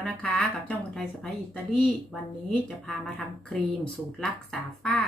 แล้วนะคะ กับช่องคนไทยสไปอิตาลีวันนี้จะพามาทำครีมสูตรรักษาฝ้า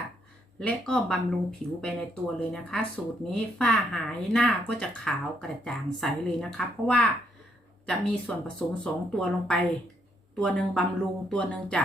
และก็บำรุงผิวไปในตัวเลยนะคะ สูตรนี้ฝ้าหายหน้าก็จะขาวกระจ่างใสเลยนะคะ เพราะว่าจะมีส่วนผสมสองตัวลงไป ตัวหนึ่งบำรุงตัวหนึ่งจะ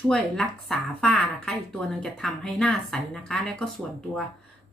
ช่วยรักษาฝ้านะคะ อีกตัวหนึ่งจะทำให้หน้าใสนะคะ และก็ส่วนตัว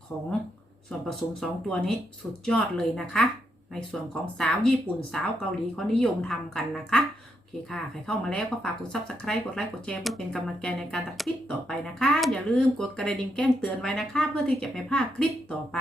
ของส่วนผสมสองตัวนี้สุดยอดเลยนะคะในส่วนของสาวญี่ปุ่นสาวเกาหลีเขานิยมทำกันนะคะ คค่ะ ใครเข้ามาแล้วก็ฝากกด subscribe กดไลค์กดแชร์เพื่อเป็นกำลังใจในการตัดคลิปต่อไปนะคะ อย่าลืมกดกระดิ่งแจ้งเตือนไว้นะคะ เพื่อที่จะไม่พลาดคลิปต่อไป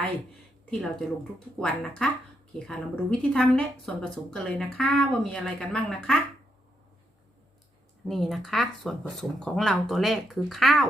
ที่เราจะลงทุกๆวันนะคะโอเคค่ะ เรามาดูวิธีทำและส่วนผสมกันเลยนะคะ ว่ามีอะไรกันบ้างนะคะ นี่นะคะ ส่วนผสมของเราตัวแรกคือข้าว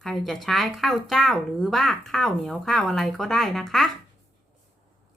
ใครจะใช้ข้าวเจ้าหรือว่าข้าวเหนียวข้าวอะไรก็ได้นะคะ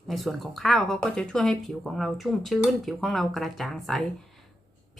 ในส่วนของข้าวเขาก็จะช่วยให้ผิวของเราชุ่มชื้น ผิวของเรากระจ่างใส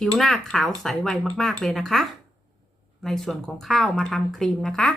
ผิวหน้าขาวใสไวมาก ๆ เลยนะคะ ในส่วนของข้าวมาทำครีมนะคะ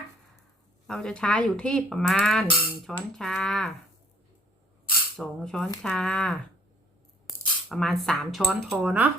เราจะใช้อยู่ที่ประมาณช้อนชาสองช้อนชา ประมาณสามช้อนพอเนาะ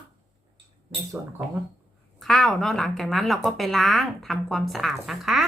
ในส่วนของข้าวเนาะหลังจากนั้นเราก็ไปล้างทำความสะอาดนะคะ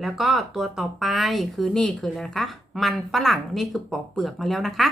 แล้วก็ตัวต่อไปคือนี่คืออะไรนะคะ มันฝรั่งนี่คือปอกเปลือกมาแล้วนะคะ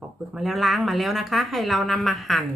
ปอกเปลือกมาแล้วล้างมาแล้วนะคะ ให้เรานำมาหั่น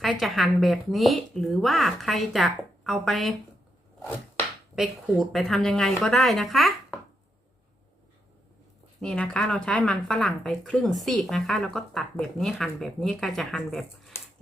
ใครจะหั่นแบบนี้หรือว่าใครจะเอาไป ไปขูดไปทำยังไงก็ได้นะคะ นี่นะคะเราใช้มันฝรั่งไปครึ่งซีกนะคะ แล้วก็ตัดแบบนี้หั่นแบบนี้ใครจะหั่นแบบ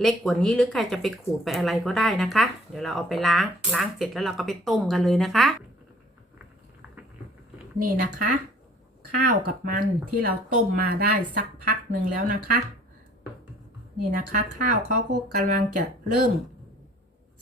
เล็กกว่านี้หรือใครจะไปขูดไปอะไรก็ได้นะคะ เดี๋ยวเราเอาไปล้างล้างเสร็จแล้วเราก็ไปต้มกันเลยนะคะ นี่นะคะ ข้าวกับมันที่เราต้มมาได้สักพักหนึ่งแล้วนะคะ นี่นะคะข้าวเขาก็กำลังจะเริ่ม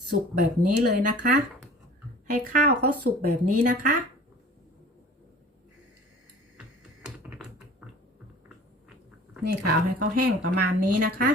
สุกแบบนี้เลยนะคะ ให้ข้าวเขาสุกแบบนี้นะคะ นี่ค่ะให้เขาแห้งประมาณนี้นะคะ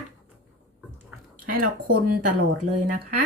ให้เราคนตลอดเลยนะคะ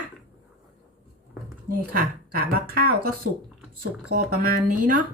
นี่ค่ะกะว่าข้าวก็สุกสุกพอประมาณนี้เนาะ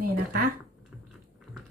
นี่นะคะ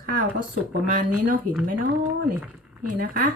ข้าวก็สุกประมาณนี้เนาะเห็นไหมเนาะนี่นี่นะคะ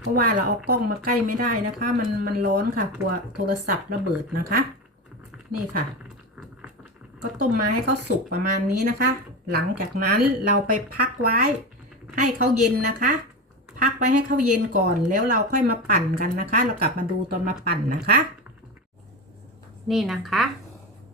เพราะว่าเราเอากล้องมาใกล้ไม่ได้นะคะ มันมันร้อนค่ะกลัวโทรศัพท์ระเบิดนะคะ นี่ค่ะ ก็ต้มมาให้เขาสุกประมาณนี้นะคะ หลังจากนั้นเราไปพักไว้ ให้เขาเย็นนะคะ พักไว้ให้เขาเย็นก่อนแล้วเราค่อยมาปั่นกันนะคะ เรากลับมาดูตอนมาปั่นนะคะ นี่นะคะ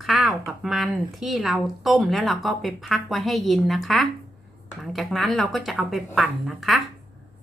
ข้าวกับมันที่เราต้มแล้วเราก็ไปพักไว้ให้เย็นนะคะ หลังจากนั้นเราก็จะเอาไปปั่นนะคะ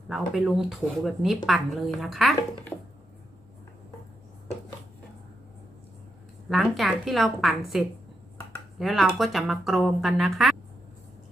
เราเอาไปลงโถแบบนี้ปั่นเลยนะคะ หลังจากที่เราปั่นเสร็จ แล้วเราก็จะมากรองกันนะคะ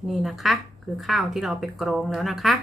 นี่นะคะ คือข้าวที่เราไปกรองแล้วนะคะ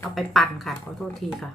เอาไปปั่นค่ะขอโทษทีค่ะ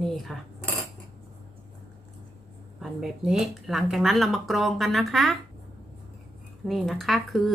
นี่ค่ะ ปั่นแบบนี้ หลังจากนั้นเรามากรองกันนะคะ นี่นะคะคือ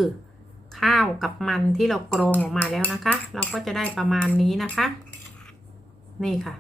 ข้าวกับมันที่เรากรองออกมาแล้วนะคะ เราก็จะได้ประมาณนี้นะคะ นี่ค่ะ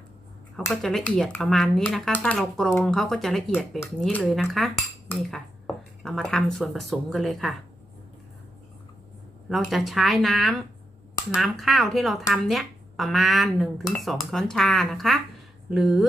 เขาก็จะละเอียดประมาณนี้นะคะ ถ้าเรากรองเขาก็จะละเอียดแบบนี้เลยนะคะ นี่ค่ะ เรามาทำส่วนผสมกันเลยค่ะ เราจะใช้น้ำน้ำข้าวที่เราทำเนี้ยประมาณ 1-2 ช้อนชานะคะ หรือ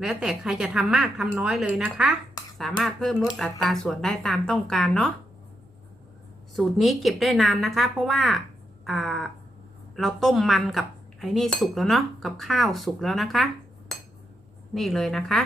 แล้วแต่ใครจะทำมากทำน้อยเลยนะคะ สามารถเพิ่มลดอัตราส่วนได้ตามต้องการเนาะสูตรนี้เก็บได้นานนะคะ เพราะว่าเราต้มมันกับไอ้นี่สุกแล้วเนาะกับข้าวสุกแล้วนะคะ นี่เลยนะคะ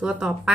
ตัวต่อไป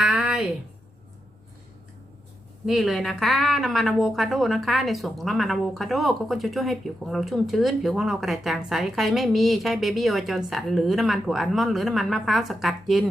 นี่เลยนะคะน้ำมันอะโวคาโดนะคะ ในส่วนของน้ำมันอะโวคาโดเขาก็จะช่วยให้ผิวของเราชุ่มชื้น ผิวของเรากระจ่างใสใครไม่มีใช้เบบี้ออยล์จอนสันหรือน้ำมันถั่วอัลมอนด์หรือน้ำมันมะพร้าวสกัดเย็น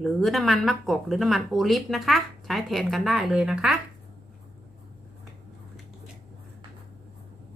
หรือน้ำมันมะกอกหรือน้ำมันโอลิฟนะคะ ใช้แทนกันได้เลยนะคะ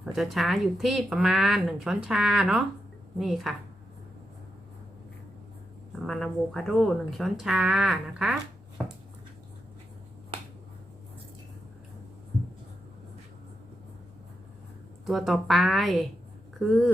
เราจะใช้อยู่ที่ประมาณหนึ่งช้อนชาเนาะนี่ค่ะน้ำมันอะโวคาโดหนึ่งช้อนชานะคะ ตัวต่อไป คือ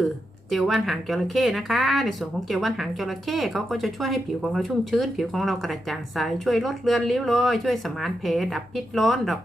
เจลว่านหางจระเข้นะคะ ในส่วนของเจลว่านหางจระเข้เขาก็จะช่วยให้ผิวของเราชุ่มชื้น ผิวของเรากระจ่างใสช่วยลดเลือนริ้วรอยช่วยสมานแผลดับพิษร้อนดับ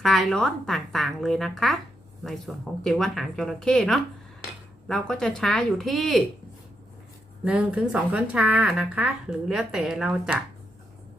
คลายร้อนต่างๆเลยนะคะ ในส่วนของเจลว่านหางจระเข้เนาะเราก็จะใช้อยู่ที่หนึ่งถึงสองช้อนชานะคะ หรือแล้วแต่เราจะ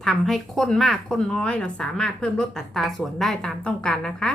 ทำให้ข้นมากข้นน้อย เราสามารถเพิ่มลดตัดตาส่วนได้ตามต้องการนะคะ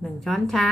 หนึ่งช้อนชา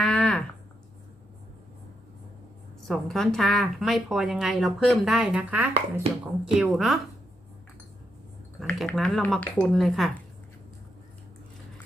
สองช้อนชาไม่พอยังไงเราเพิ่มได้นะคะ ในส่วนของเจลเนาะหลังจากนั้นเรามาคนเลยค่ะ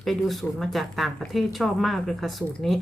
ไปดูสูตรมาจากต่างประเทศชอบมากเลยค่ะสูตรนี้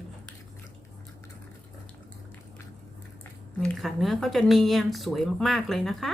นี่ค่ะเนื้อเขาจะเนียนสวยมากๆเลยนะคะ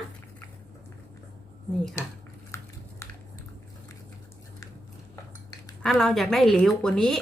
นี่ค่ะ ถ้าเราอยากได้เหลวกว่านี้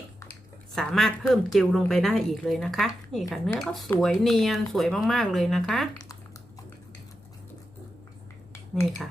สามารถเพิ่มเจลลงไปได้อีกเลยนะคะ นี่ค่ะเนื้อก็สวยเนียนสวยมากๆเลยนะคะ นี่ค่ะ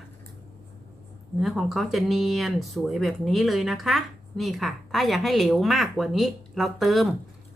เนื้อของเขาจะเนียนสวยแบบนี้เลยนะคะ นี่ค่ะ ถ้าอยากให้เหลวมากกว่านี้ เราเติม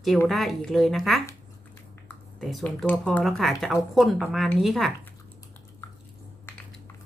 เจลได้อีกเลยนะคะ แต่ส่วนตัวพอแล้วค่ะจะเอาข้นประมาณนี้ค่ะ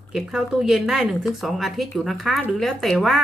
เก็บเข้าตู้เย็นได้หนึ่งถึงสองอาทิตย์อยู่นะคะ หรือแล้วแต่ว่า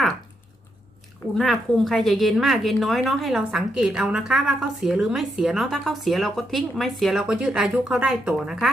อุณหภูมิใครจะเย็นมากเย็นน้อยเนาะให้เราสังเกตเอานะคะ ว่าเขาเสียหรือไม่เสียเนาะถ้าเขาเสียเราก็ทิ้ง ไม่เสียเราก็ยืดอายุเขาได้ต่อนะคะ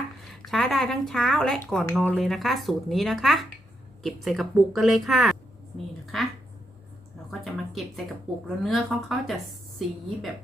ใช้ได้ทั้งเช้าและก่อนนอนเลยนะคะ สูตรนี้นะคะ เก็บใส่กระปุกกันเลยค่ะ นี่นะคะ เราก็จะมาเก็บใส่กระปุกแล้วเนื้อของเขาจะสีแบบ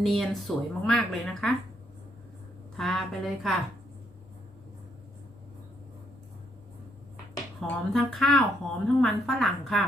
เนียนสวยมากๆเลยนะคะ ทาไปเลยค่ะ หอมทั้งข้าวหอมทั้งมันฝรั่งค่ะ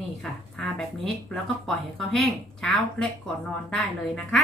นี่ค่ะ ทาแบบนี้แล้วก็ปล่อยให้เขาแห้งเช้าและก่อนนอนได้เลยนะคะ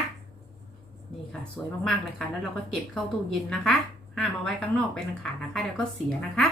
นี่ค่ะ สวยมากๆเลยค่ะ แล้วเราก็เก็บเข้าตู้เย็นนะคะ ห้ามเอาไว้ข้างนอกเป็นอันขาดนะคะเดี๋ยวก็เสียนะคะ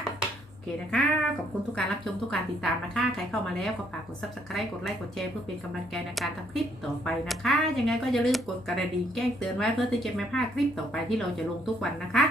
โอเคนะคะขอบคุณทุกการรับชมทุกการติดตามนะคะใครเข้ามาแล้วก็ฝากกด subscribe กดไลค์กดแชร์เพื่อเป็นกำลังใจในการทำคลิปต่อไปนะคะ ยังไงก็อย่าลืมกดกระดิ่งแจ้งเตือนไว้เพื่อที่จะไม่พลาดคลิปต่อไปที่เราจะลงทุกวันนะคะ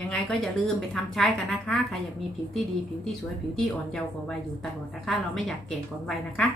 ยังไงก็อย่าลืมไปทำใช้กันนะคะ ใครอยากมีผิวที่ดี ผิวที่สวย ผิวที่อ่อนเยาว์กว่าวัยอยู่ตลอดนะคะ เราไม่อยากแก่ก่อนวัยนะคะ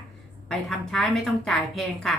ไปทำใช้ไม่ต้องจ่ายแพงค่ะ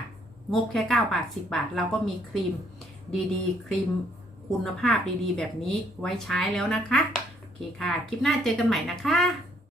งบแค่ 9 บาท 10 บาท เราก็มีครีมดีๆ ครีมคุณภาพดีๆ แบบนี้ไว้ใช้แล้วนะคะ โอเคค่ะ คลิปหน้าเจอกันใหม่นะคะ